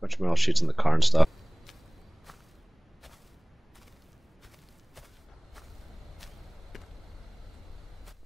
Bunch of metal sheets in the car and stuff.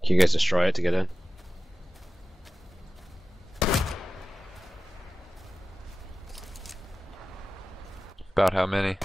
Can you guys destroy it to get in? About how many?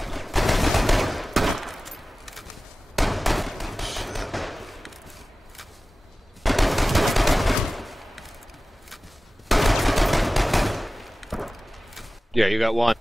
Yeah, you got one.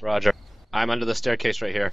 Roger. I'm under the staircase right here.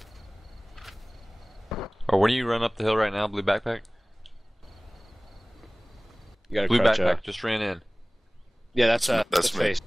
Or when do you run up the hill right now, blue backpack? You got a Blue backpack uh, just ran in. Yeah, that's uh, That's that's me. face.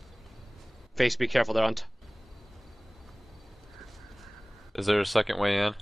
Face, be careful. They're on. T- Is there a second way in?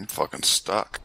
I'm fucking stuck.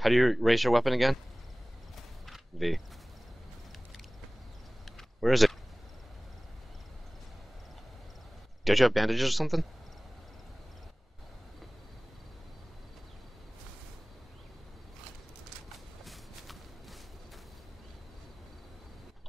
How do you raise your weapon again? V. Where is it? Don't you have bandages or something?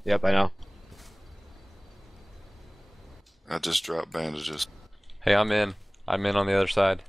Yep, I know. I just dropped bandages. Hey, I'm in. I'm in on the other side.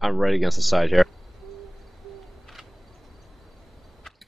I'm right against the side here.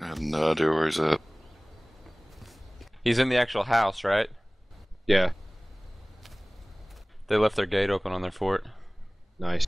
I have no idea where he's at. He's in the actual house, right? Yeah, They left their gate open on their fort. nice.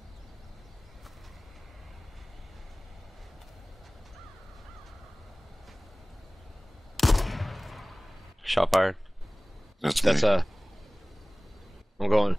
Shot fired. That's, That's me. uh. I'm going.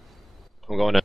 I'm going in.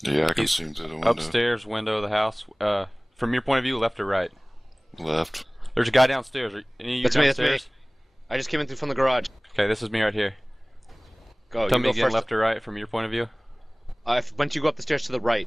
yeah, I can he's zoom through the window. Upstairs, window of the house. Uh, from your point of view, left or right? Left. There's a guy downstairs. Are any of you That's me, that's me. I just came in through from the garage. Okay, this is me right here. Go. Tell you me go again, first. left or right from your point of view? Uh, if, once you go up the stairs to the right.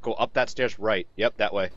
Go up that stairs right. Yep, that way.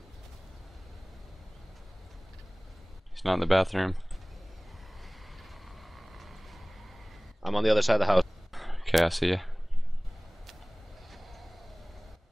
He's not in the bathroom. I'm on the other side of the house, Okay, I see you.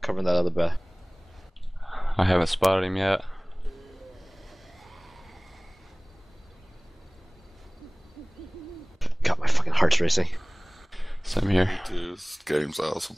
covering that other bed. I haven't spotted him yet. God, my fucking heart's racing. Same here. Dude, this game's awesome.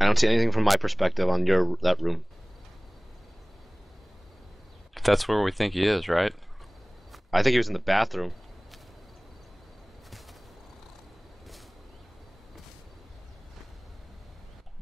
I don't see anything from my perspective on your that room. That's where we think he is, right? I think he was in the bathroom.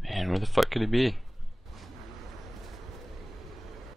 Man, where the fuck could he be?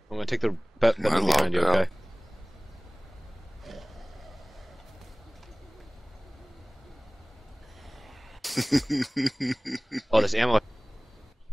I'm gonna take the bed I bedroom behind you, out. okay? oh, there's ammo.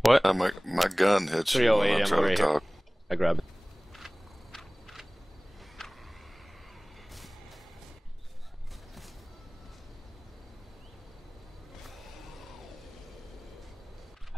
What? Uh, my, my gun hits you 308 I ammo try to right here. I grab it.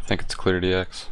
I think it's clear DX.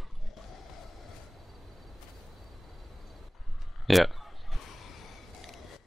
Yeah.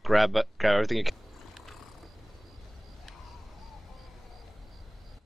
Grab it. Grab everything you can.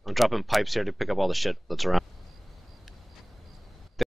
I'm dropping pipes here to pick up all the shit that's around.